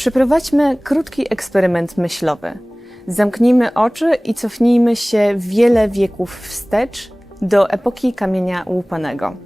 Przeprowadźmy krótki eksperyment myślowy. Zamknijmy oczy i cofnijmy się wiele wieków wstecz do epoki kamienia łupanego.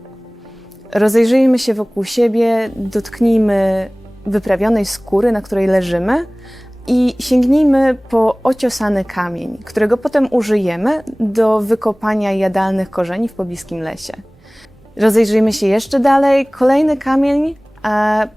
Rozejrzyjmy się wokół siebie, dotknijmy wyprawionej skóry, na której leżymy i sięgnijmy po ociosany kamień, którego potem użyjemy do wykopania jadalnych korzeni w pobliskim lesie. Rozejrzyjmy się jeszcze dalej. Kolejny kamień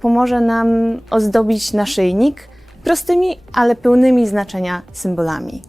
pomoże nam ozdobić naszyjnik prostymi, ale pełnymi znaczenia symbolami.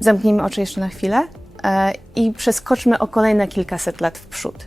Zamknijmy oczy jeszcze na chwilę e, i przeskoczmy o kolejne kilkaset lat w przód.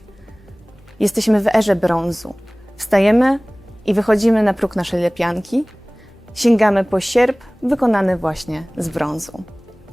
Jesteśmy w erze brązu. Wstajemy i wychodzimy na próg naszej lepianki. Sięgamy po sierp wykonany właśnie z brązu.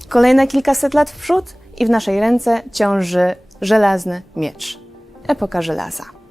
Kolejne kilkaset lat w przód i w naszej ręce ciąży żelazny miecz. Epoka żelaza.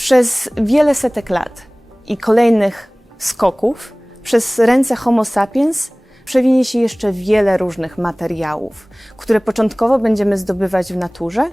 Przez wiele setek lat i kolejnych skoków przez ręce Homo sapiens przewinie się jeszcze wiele różnych materiałów, które początkowo będziemy zdobywać w naturze,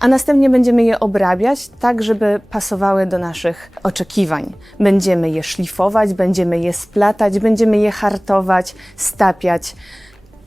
a następnie będziemy je obrabiać tak, żeby pasowały do naszych oczekiwań. Będziemy je szlifować, będziemy je splatać, będziemy je hartować, stapiać.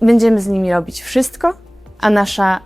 Będziemy z nimi robić wszystko, a nasza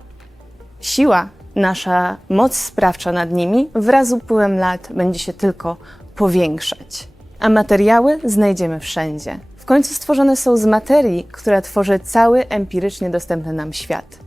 siła, nasza moc sprawcza nad nimi wraz z upływem lat będzie się tylko powiększać. A materiały znajdziemy wszędzie. W końcu stworzone są z materii, która tworzy cały empirycznie dostępny nam świat.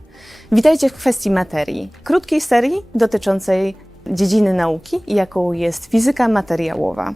Witajcie w kwestii materii, krótkiej serii dotyczącej dziedziny nauki, jaką jest fizyka materiałowa.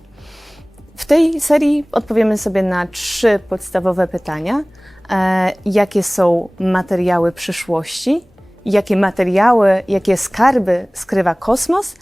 W tej serii odpowiemy sobie na trzy podstawowe pytania: e, jakie są materiały przyszłości, jakie materiały, jakie skarby skrywa kosmos,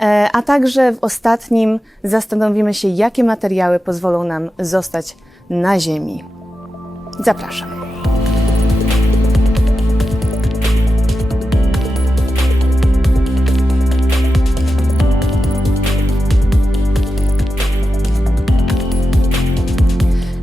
e, a także w ostatnim zastanowimy się, jakie materiały pozwolą nam zostać na Ziemi. Zapraszam.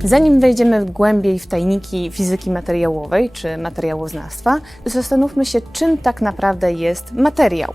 Zanim wejdziemy głębiej w tajniki fizyki materiałowej czy materiałoznawstwa, zastanówmy się, czym tak naprawdę jest materiał.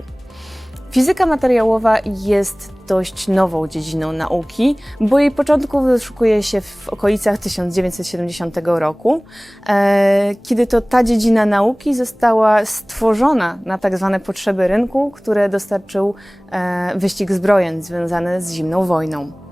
Fizyka materiałowa jest dość nową dziedziną nauki, bo jej początku wyszukuje się w okolicach 1970 roku, e, kiedy to ta dziedzina nauki została stworzona na tak zwane potrzeby rynku, które dostarczył e, wyścig zbrojeń związany z zimną wojną.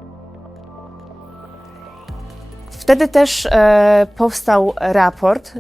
Wtedy też e, powstał raport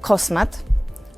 Kosmat,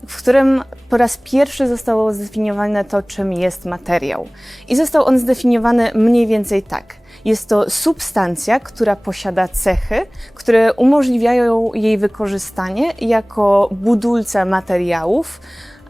w którym po raz pierwszy zostało zdefiniowane to, czym jest materiał. I został on zdefiniowany mniej więcej tak. Jest to substancja, która posiada cechy, które umożliwiają jej wykorzystanie jako budulca materiałów,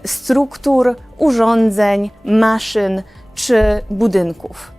struktur, urządzeń, maszyn czy budynków.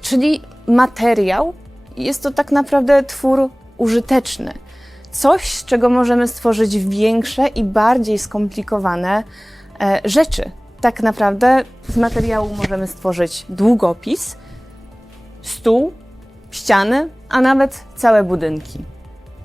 Czyli materiał jest to tak naprawdę twór użyteczny. Coś, z czego możemy stworzyć większe i bardziej skomplikowane e, rzeczy. Tak naprawdę z materiału możemy stworzyć długopis, stół, ściany, a nawet całe budynki.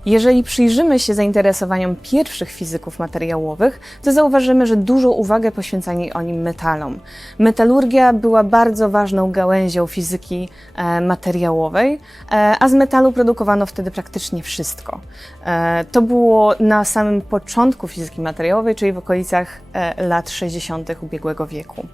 Jeżeli przyjrzymy się zainteresowaniom pierwszych fizyków materiałowych, to zauważymy, że dużą uwagę poświęcali oni metalom. Metalurgia była bardzo ważną gałęzią fizyki e, materiałowej, e, a z metalu produkowano wtedy praktycznie wszystko. E, to było na samym początku fizyki materiałowej, czyli w okolicach lat 60. ubiegłego wieku.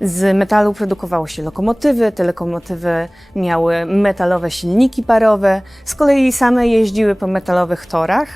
Z metalu produkowało się lokomotywy, te lokomotywy miały metalowe silniki parowe, z kolei same jeździły po metalowych torach,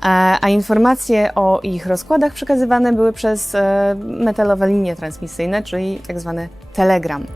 a, a informacje o ich rozkładach przekazywane były przez e, metalowe linie transmisyjne, czyli tak zwany telegram.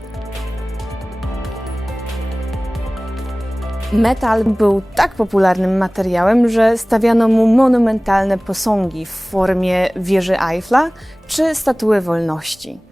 Metal był tak popularnym materiałem, że stawiano mu monumentalne posągi w formie wieży Eiffla czy statuły wolności.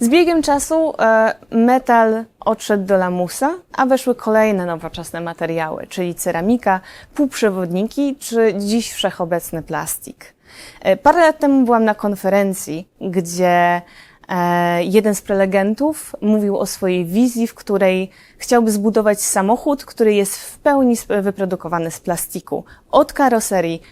Z biegiem czasu e, metal odszedł do lamusa, a weszły kolejne nowoczesne materiały, czyli ceramika, półprzewodniki czy dziś wszechobecny plastik. E, parę lat temu byłam na konferencji, gdzie e, jeden z prelegentów mówił o swojej wizji, w której chciałby zbudować samochód, który jest w pełni wyprodukowany z plastiku, od karoserii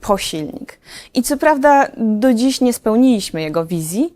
po silnik. I co prawda do dziś nie spełniliśmy jego wizji,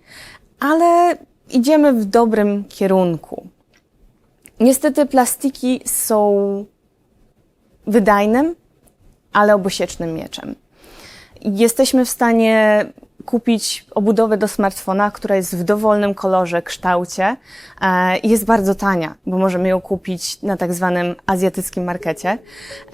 ale idziemy w dobrym kierunku. Niestety plastiki są wydajnym, ale obosiecznym mieczem. Jesteśmy w stanie kupić obudowę do smartfona, która jest w dowolnym kolorze, kształcie e, i jest bardzo tania, bo możemy ją kupić na tak zwanym azjatyckim markecie.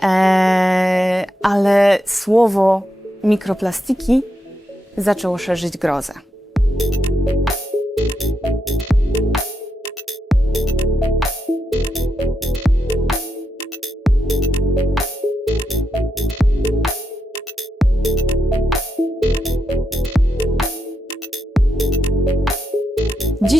E, ale słowo mikroplastiki zaczęło szerzyć grozę.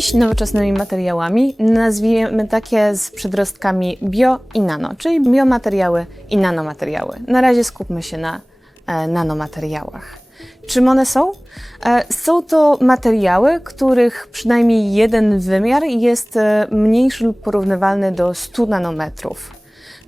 Dziś nowoczesnymi materiałami nazwijemy takie z przedrostkami bio i nano, czyli biomateriały i nanomateriały. Na razie skupmy się na e, nanomateriałach. Czym one są? E, są to materiały, których przynajmniej jeden wymiar jest e, mniejszy lub porównywalny do 100 nanometrów.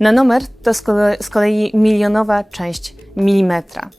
Nanometr to z kolei, z kolei milionowa część milimetra.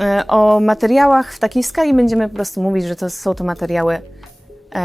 E, O materiałach w takiej skali będziemy po prostu mówić, że to są to materiały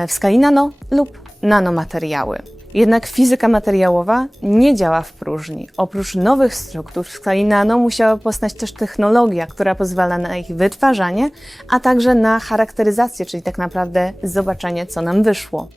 w skali nano lub nanomateriały. Jednak fizyka materiałowa nie działa w próżni. Oprócz nowych struktur w skali nano musiała powstać też technologia, która pozwala na ich wytwarzanie, a także na charakteryzację, czyli tak naprawdę zobaczenie, co nam wyszło.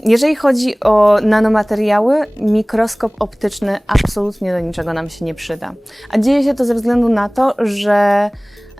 Jeżeli chodzi o nanomateriały, mikroskop optyczny absolutnie do niczego nam się nie przyda. A dzieje się to ze względu na to, że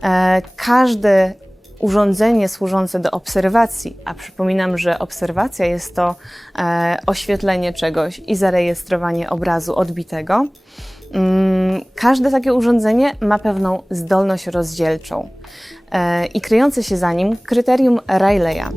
e, każde urządzenie służące do obserwacji, a przypominam, że obserwacja jest to e, oświetlenie czegoś i zarejestrowanie obrazu odbitego. Mm, każde takie urządzenie ma pewną zdolność rozdzielczą e, i kryjące się za nim kryterium Rayleigha.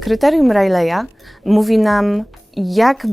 Kryterium Rayleigha mówi nam, jak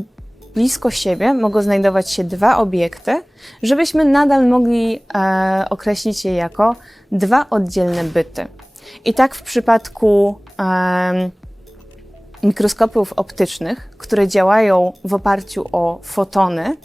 blisko siebie mogą znajdować się dwa obiekty, żebyśmy nadal mogli e, określić je jako dwa oddzielne byty. I tak w przypadku em, mikroskopów optycznych, które działają w oparciu o fotony e,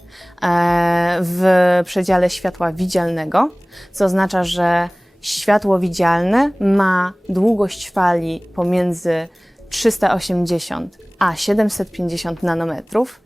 w przedziale światła widzialnego, co oznacza, że światło widzialne ma długość fali pomiędzy 380 a 750 nanometrów.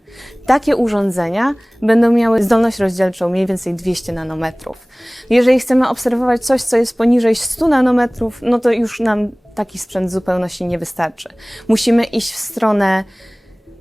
Takie urządzenia będą miały zdolność rozdzielczą mniej więcej 200 nanometrów. Jeżeli chcemy obserwować coś, co jest poniżej 100 nanometrów, no to już nam taki sprzęt w zupełności nie wystarczy. Musimy iść w stronę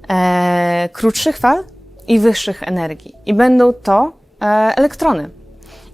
e, krótszych fal i wyższych energii. I będą to e, elektrony.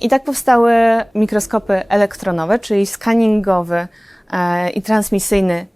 I tak powstały mikroskopy elektronowe, czyli skaningowy e, i transmisyjny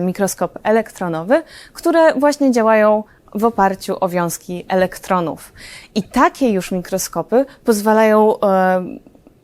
mikroskop elektronowy, które właśnie działają w oparciu o wiązki elektronów. I takie już mikroskopy pozwalają e,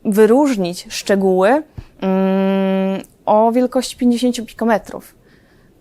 wyróżnić szczegóły mm, o wielkości 50 pikometrów.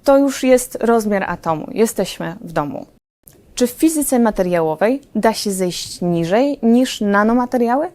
To już jest rozmiar atomu. Jesteśmy w domu. Czy w fizyce materiałowej da się zejść niżej niż nanomateriały?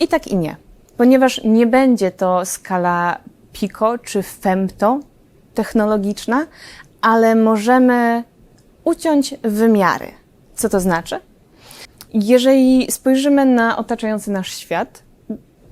I tak i nie, ponieważ nie będzie to skala pico czy femto technologiczna, ale możemy uciąć wymiary. Co to znaczy? Jeżeli spojrzymy na otaczający nasz świat,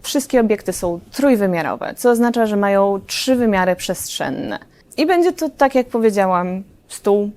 wszystkie obiekty są trójwymiarowe, co oznacza, że mają trzy wymiary przestrzenne. I będzie to, tak jak powiedziałam, stół,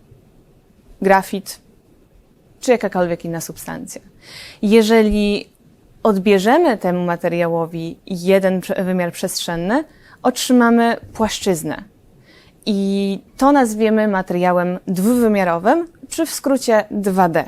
grafit czy jakakolwiek inna substancja. Jeżeli odbierzemy temu materiałowi jeden wymiar przestrzenny, otrzymamy płaszczyznę. I to nazwiemy materiałem dwuwymiarowym, czy w skrócie 2D.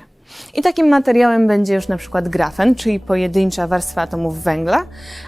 I takim materiałem będzie już na przykład grafen, czyli pojedyncza warstwa atomów węgla,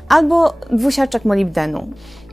albo dwusiarczek molibdenu.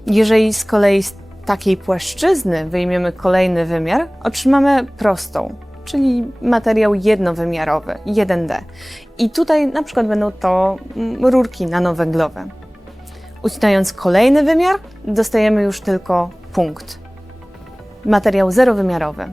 Jeżeli z kolei z takiej płaszczyzny wyjmiemy kolejny wymiar, otrzymamy prostą, czyli materiał jednowymiarowy, 1D. I tutaj na przykład będą to mm, rurki nanowęglowe. Ucinając kolejny wymiar, dostajemy już tylko punkt. Materiał zerowymiarowy.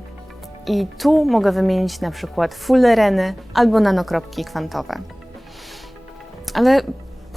I tu mogę wymienić na przykład fullereny albo nanokropki kwantowe. Ale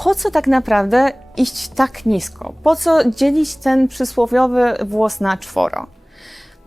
po co tak naprawdę iść tak nisko? Po co dzielić ten przysłowiowy włos na czworo?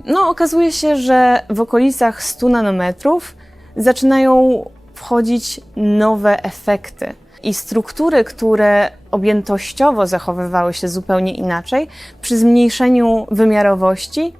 No, okazuje się, że w okolicach 100 nanometrów zaczynają wchodzić nowe efekty. I struktury, które objętościowo zachowywały się zupełnie inaczej, przy zmniejszeniu wymiarowości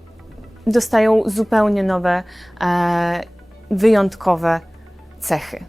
dostają zupełnie nowe e, wyjątkowe cechy.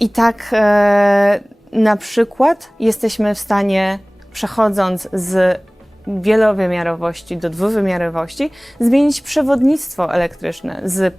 I tak e, na przykład jesteśmy w stanie, przechodząc z wielowymiarowości do dwuwymiarowości, zmienić przewodnictwo elektryczne z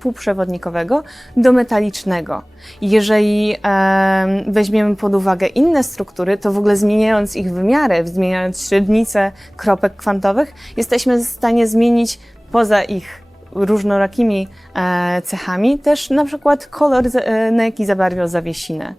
półprzewodnikowego do metalicznego. Jeżeli e, weźmiemy pod uwagę inne struktury, to w ogóle zmieniając ich wymiary, zmieniając średnice kropek kwantowych, jesteśmy w stanie zmienić poza ich różnorakimi e, cechami też na przykład kolor, e, na jaki zabarwią zawiesinę.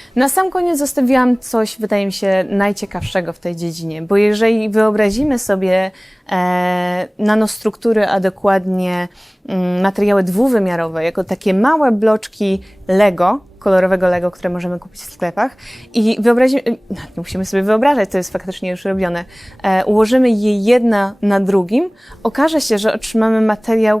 Na sam koniec zostawiłam coś, wydaje mi się, najciekawszego w tej dziedzinie, bo jeżeli wyobrazimy sobie e, nanostruktury, a dokładnie mm, materiały dwuwymiarowe, jako takie małe bloczki Lego, kolorowego Lego, które możemy kupić w sklepach i wyobrazimy, no, nie musimy sobie wyobrażać, to jest faktycznie już robione, e, ułożymy je jedna na drugim, okaże się, że otrzymamy materiał,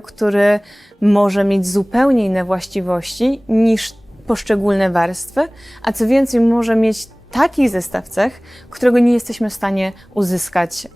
który może mieć zupełnie inne właściwości niż poszczególne warstwy, a co więcej, może mieć taki zestaw cech, którego nie jesteśmy w stanie uzyskać e,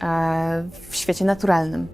w świecie naturalnym.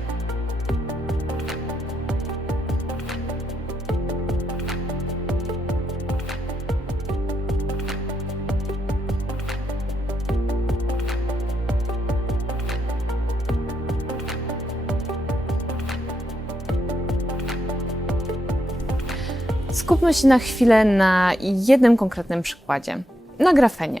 Skupmy się na chwilę na jednym konkretnym przykładzie na grafenie.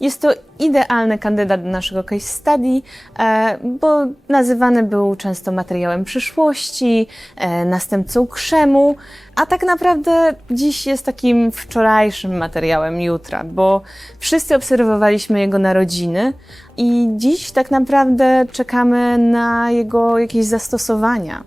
Jest to idealny kandydat do naszego case study, e, bo nazywany był często materiałem przyszłości, e, następcą krzemu, a tak naprawdę dziś jest takim wczorajszym materiałem jutra, bo wszyscy obserwowaliśmy jego narodziny i dziś tak naprawdę czekamy na jego jakieś zastosowania.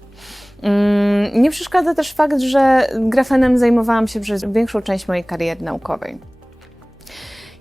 Mm, nie przeszkadza też fakt, że grafenem zajmowałam się przez większą część mojej kariery naukowej.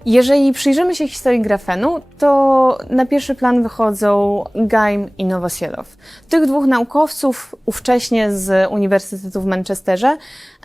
Jeżeli przyjrzymy się historii grafenu, to na pierwszy plan wychodzą Gaim i Nowosielow. Tych dwóch naukowców ówcześnie z Uniwersytetu w Manchesterze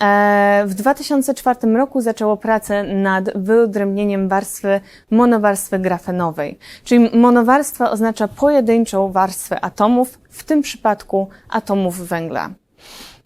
e, w 2004 roku zaczęło pracę nad wyodrębnieniem warstwy monowarstwy grafenowej. Czyli monowarstwa oznacza pojedynczą warstwę atomów, w tym przypadku atomów węgla.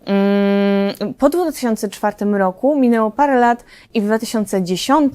Mm, po 2004 roku minęło parę lat i w 2010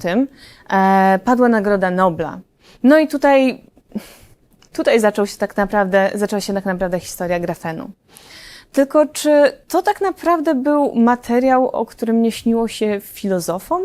e, padła Nagroda Nobla. No i tutaj, tutaj zaczął się tak naprawdę, zaczęła się tak naprawdę historia grafenu. Tylko czy to tak naprawdę był materiał, o którym nie śniło się filozofom?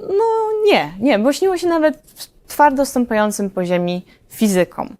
No nie, nie, bo śniło się nawet twardo stąpającym po ziemi fizykom.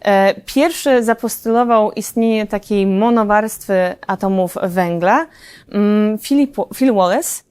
E, pierwszy zapostulował istnienie takiej monowarstwy atomów węgla mm, Philip, Phil Wallace,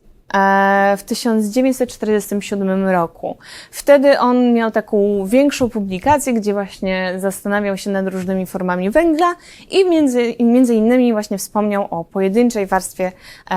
w 1947 roku. Wtedy on miał taką większą publikację, gdzie właśnie zastanawiał się nad różnymi formami węgla i między, między innymi właśnie wspomniał o pojedynczej warstwie e,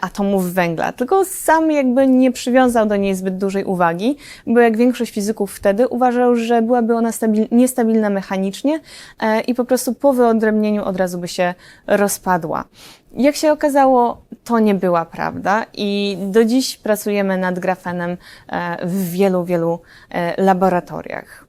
atomów węgla. Tylko sam jakby nie przywiązał do niej zbyt dużej uwagi, bo jak większość fizyków wtedy uważał, że byłaby ona stabil, niestabilna mechanicznie e, i po prostu po wyodrębnieniu od razu by się rozpadła. Jak się okazało, to nie była prawda i do dziś pracujemy nad grafenem e, w wielu, wielu e, laboratoriach.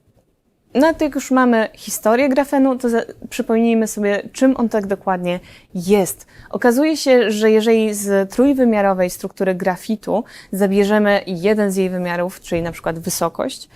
No a jak już mamy historię grafenu, to przypomnijmy sobie, czym on tak dokładnie jest. Okazuje się, że jeżeli z trójwymiarowej struktury grafitu zabierzemy jeden z jej wymiarów, czyli na przykład wysokość,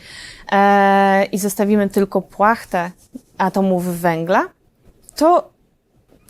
e, i zostawimy tylko płachtę atomów węgla, to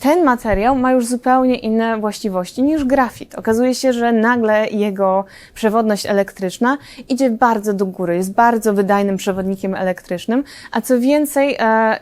ten materiał ma już zupełnie inne właściwości niż grafit. Okazuje się, że nagle jego przewodność elektryczna idzie bardzo do góry, jest bardzo wydajnym przewodnikiem elektrycznym, a co więcej, e,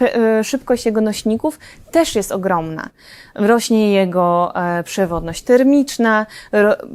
e, szybkość jego nośników też jest ogromna. Rośnie jego e, przewodność termiczna,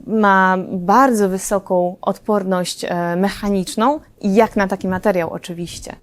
ma bardzo wysoką odporność mechaniczną, jak na taki materiał oczywiście.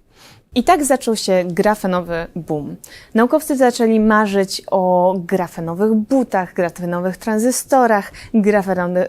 I tak zaczął się grafenowy boom. Naukowcy zaczęli marzyć o grafenowych butach, grafenowych tranzystorach,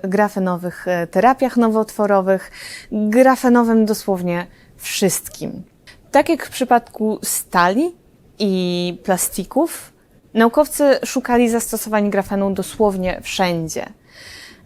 grafenowych e, terapiach nowotworowych, grafenowym dosłownie wszystkim. Tak jak w przypadku stali i plastików, naukowcy szukali zastosowań grafenu dosłownie wszędzie.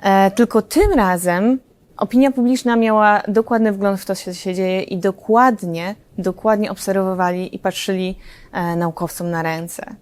E, tylko tym razem Opinia publiczna miała dokładny wgląd w to, co się dzieje i dokładnie, dokładnie obserwowali i patrzyli e, naukowcom na ręce.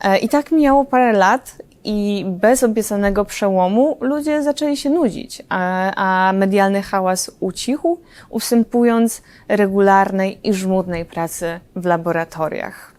E, I tak mijało parę lat i bez obiecanego przełomu ludzie zaczęli się nudzić, a, a medialny hałas ucichł, ustępując regularnej i żmudnej pracy w laboratoriach.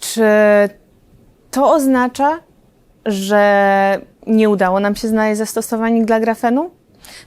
Czy to oznacza, że nie udało nam się znaleźć zastosowań dla grafenu?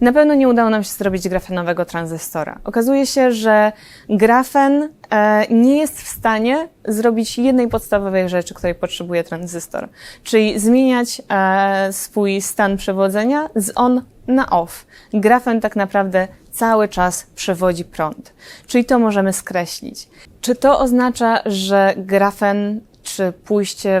Na pewno nie udało nam się zrobić grafenowego tranzystora. Okazuje się, że grafen e, nie jest w stanie zrobić jednej podstawowej rzeczy, której potrzebuje tranzystor, czyli zmieniać e, swój stan przewodzenia z on na off. Grafen tak naprawdę cały czas przewodzi prąd, czyli to możemy skreślić. Czy to oznacza, że grafen czy pójście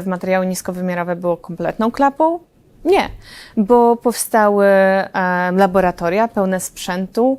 w materiały niskowymiarowe było kompletną klapą? Nie, bo powstały laboratoria pełne sprzętu,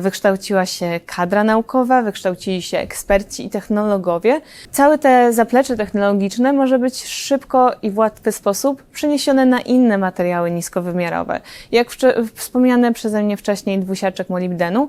wykształciła się kadra naukowa, wykształcili się eksperci i technologowie. Całe te zaplecze technologiczne może być szybko i w łatwy sposób przeniesione na inne materiały niskowymiarowe, jak wspomniane przeze mnie wcześniej dwusiarczek molibdenu,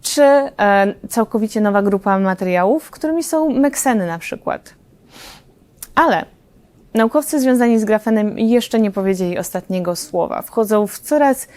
czy całkowicie nowa grupa materiałów, którymi są mekseny na przykład. Ale naukowcy związani z grafenem jeszcze nie powiedzieli ostatniego słowa. Wchodzą w coraz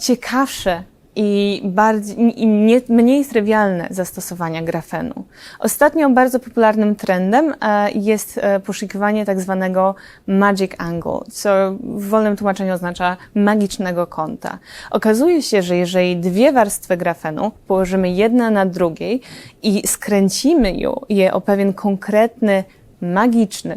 ciekawsze i, bardziej, i nie, mniej trywialne zastosowania grafenu. Ostatnio bardzo popularnym trendem e, jest e, poszukiwanie tak zwanego magic angle, co w wolnym tłumaczeniu oznacza magicznego kąta. Okazuje się, że jeżeli dwie warstwy grafenu położymy jedna na drugiej i skręcimy je o pewien konkretny magiczny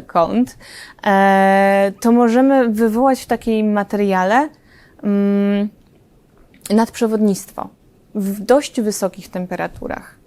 kąt, e, to możemy wywołać w takim materiale mm, nadprzewodnictwo w dość wysokich temperaturach.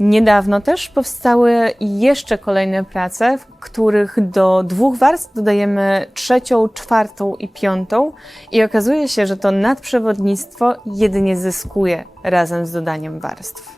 Niedawno też powstały jeszcze kolejne prace, w których do dwóch warstw dodajemy trzecią, czwartą i piątą i okazuje się, że to nadprzewodnictwo jedynie zyskuje razem z dodaniem warstw.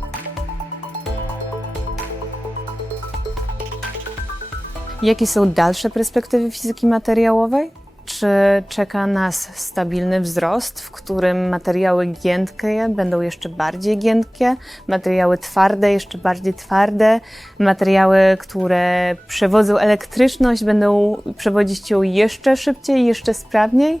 Jakie są dalsze perspektywy fizyki materiałowej? Czy czeka nas stabilny wzrost, w którym materiały giętkie będą jeszcze bardziej giętkie, materiały twarde jeszcze bardziej twarde, materiały, które przewodzą elektryczność, będą przewodzić ją jeszcze szybciej, jeszcze sprawniej?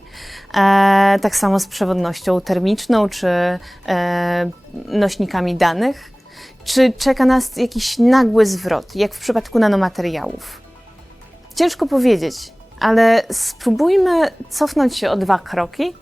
E, tak samo z przewodnością termiczną czy e, nośnikami danych. Czy czeka nas jakiś nagły zwrot, jak w przypadku nanomateriałów? Ciężko powiedzieć, ale spróbujmy cofnąć się o dwa kroki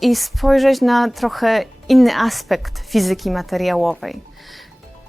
i spojrzeć na trochę inny aspekt fizyki materiałowej.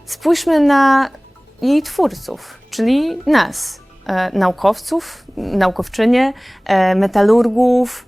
Spójrzmy na jej twórców, czyli nas, e, naukowców, naukowczynie, e, metalurgów,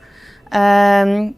e,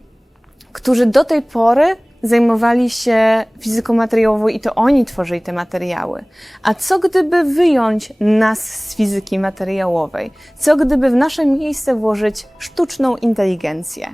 którzy do tej pory zajmowali się fizyką materiałową i to oni tworzyli te materiały. A co gdyby wyjąć nas z fizyki materiałowej? Co gdyby w nasze miejsce włożyć sztuczną inteligencję?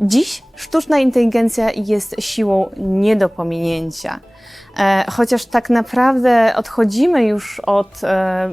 Dziś sztuczna inteligencja jest siłą nie do pominięcia. E, chociaż tak naprawdę odchodzimy już od e,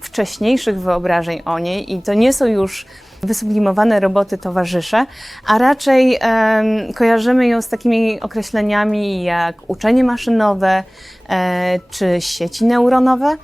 wcześniejszych wyobrażeń o niej i to nie są już wysublimowane roboty towarzysze, a raczej e, kojarzymy ją z takimi określeniami jak uczenie maszynowe e, czy sieci neuronowe,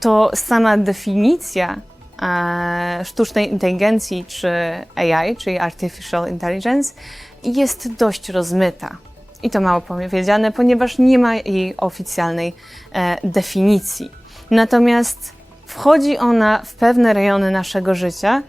to sama definicja e, sztucznej inteligencji czy AI, czyli Artificial Intelligence, jest dość rozmyta. I to mało powiedziane, ponieważ nie ma jej oficjalnej e, definicji. Natomiast wchodzi ona w pewne rejony naszego życia,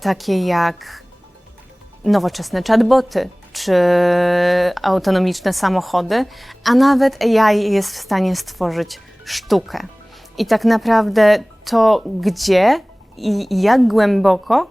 takie jak nowoczesne chatboty czy autonomiczne samochody, a nawet AI jest w stanie stworzyć sztukę. I tak naprawdę to, gdzie i jak głęboko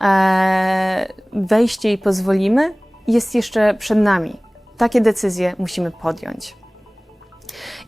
e, wejście jej pozwolimy, jest jeszcze przed nami. takie decyzje musimy podjąć.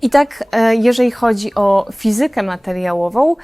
I tak, e, jeżeli chodzi o fizykę materiałową,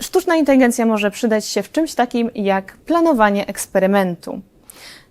sztuczna inteligencja może przydać się w czymś takim jak planowanie eksperymentu.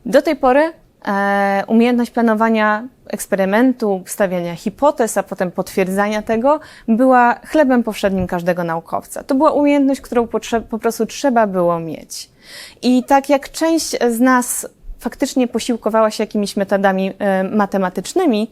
Do tej pory e, umiejętność planowania eksperymentu, stawiania hipotez, a potem potwierdzania tego była chlebem powszednim każdego naukowca. To była umiejętność, którą po prostu trzeba było mieć. I tak jak część z nas faktycznie posiłkowała się jakimiś metodami e, matematycznymi,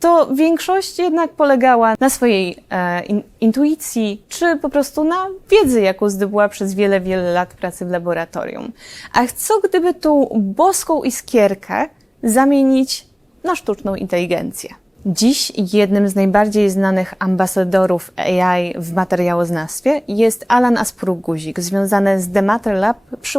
to większość jednak polegała na swojej e, in, intuicji, czy po prostu na wiedzy, jaką zdobyła przez wiele, wiele lat pracy w laboratorium. A co gdyby tą boską iskierkę zamienić na sztuczną inteligencję? Dziś jednym z najbardziej znanych ambasadorów AI w materiałoznawstwie jest Alan Aspruguzik, związany z The Matter Lab przy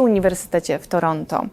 Uniwersytecie w Toronto.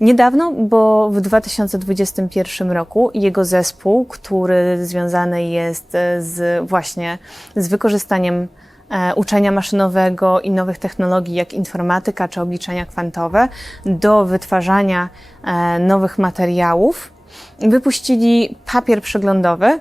Niedawno, bo w 2021 roku jego zespół, który związany jest e, z właśnie z wykorzystaniem e, uczenia maszynowego i nowych technologii jak informatyka czy obliczenia kwantowe do wytwarzania e, nowych materiałów, wypuścili papier przeglądowy,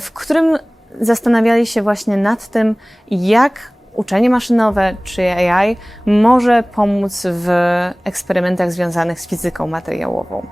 w którym zastanawiali się właśnie nad tym, jak uczenie maszynowe czy AI może pomóc w eksperymentach związanych z fizyką materiałową.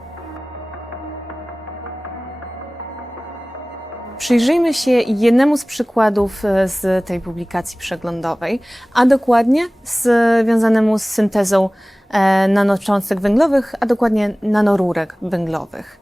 Przyjrzyjmy się jednemu z przykładów e, z tej publikacji przeglądowej, a dokładnie związanemu z syntezą e, nanocząstek węglowych, a dokładnie nanorurek węglowych.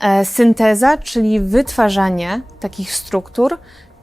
E, synteza, czyli wytwarzanie takich struktur,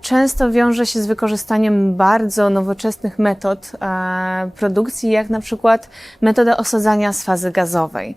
często wiąże się z wykorzystaniem bardzo nowoczesnych metod e, produkcji, jak na przykład metoda osadzania z fazy gazowej.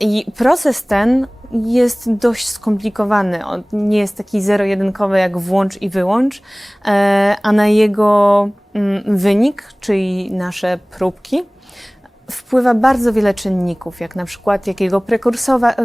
I proces ten jest dość skomplikowany. On nie jest taki zero-jedynkowy jak włącz i wyłącz, e, a na jego mm, wynik, czyli nasze próbki, wpływa bardzo wiele czynników, jak na przykład jakiego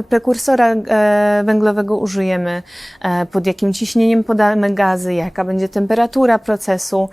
prekursora e, węglowego użyjemy, e, pod jakim ciśnieniem podamy gazy, jaka będzie temperatura procesu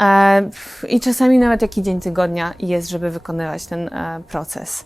e, i czasami nawet jaki dzień tygodnia jest, żeby wykonywać ten proces.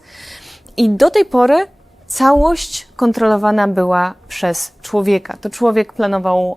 I do tej pory całość kontrolowana była przez człowieka. To człowiek planował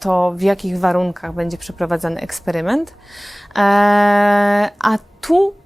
to, w jakich warunkach będzie przeprowadzany eksperyment, a tu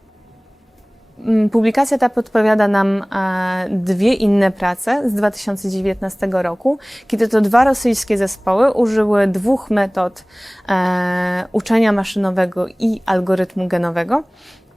publikacja ta podpowiada nam e, dwie inne prace z 2019 roku, kiedy to dwa rosyjskie zespoły użyły dwóch metod e, uczenia maszynowego i algorytmu genowego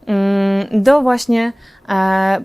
mm, do właśnie e,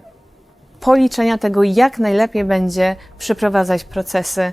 policzenia tego, jak najlepiej będzie przeprowadzać procesy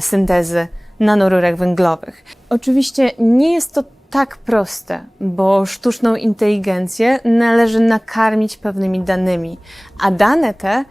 syntezy nanorurek węglowych. Oczywiście nie jest to tak proste, bo sztuczną inteligencję należy nakarmić pewnymi danymi, a dane te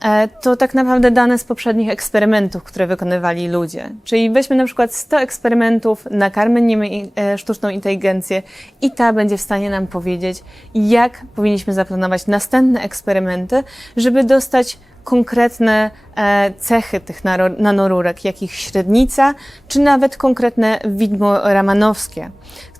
e, to tak naprawdę dane z poprzednich eksperymentów, które wykonywali ludzie. Czyli weźmy na przykład 100 eksperymentów, nakarmy nimi e, sztuczną inteligencję i ta będzie w stanie nam powiedzieć, jak powinniśmy zaplanować następne eksperymenty, żeby dostać konkretne e, cechy tych nanorurek, jak ich średnica, czy nawet konkretne widmo ramanowskie,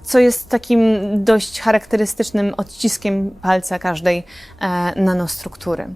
co jest takim dość charakterystycznym odciskiem palca każdej e, nanostruktury.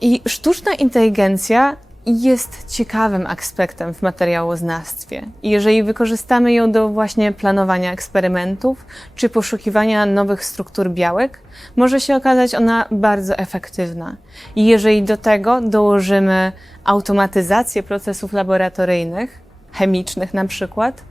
I sztuczna inteligencja jest ciekawym aspektem w materiałoznawstwie. Jeżeli wykorzystamy ją do właśnie planowania eksperymentów czy poszukiwania nowych struktur białek, może się okazać ona bardzo efektywna. I jeżeli do tego dołożymy automatyzację procesów laboratoryjnych, chemicznych na przykład,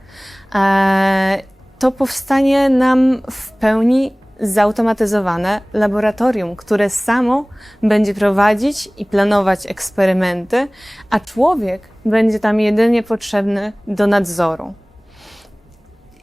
e, to powstanie nam w pełni zautomatyzowane laboratorium, które samo będzie prowadzić i planować eksperymenty, a człowiek będzie tam jedynie potrzebny do nadzoru.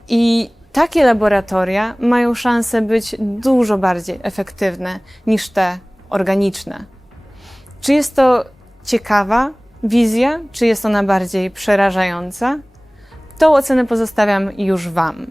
I takie laboratoria mają szansę być dużo bardziej efektywne niż te organiczne. Czy jest to ciekawa wizja, czy jest ona bardziej przerażająca? Tą ocenę pozostawiam już Wam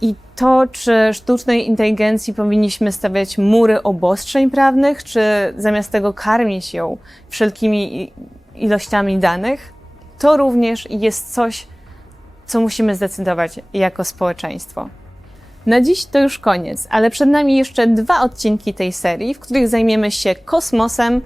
i to, czy sztucznej inteligencji powinniśmy stawiać mury obostrzeń prawnych, czy zamiast tego karmić ją wszelkimi ilościami danych, to również jest coś, co musimy zdecydować jako społeczeństwo. Na dziś to już koniec, ale przed nami jeszcze dwa odcinki tej serii, w których zajmiemy się kosmosem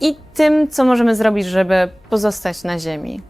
i tym, co możemy zrobić, żeby pozostać na Ziemi.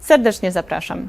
Serdecznie zapraszam.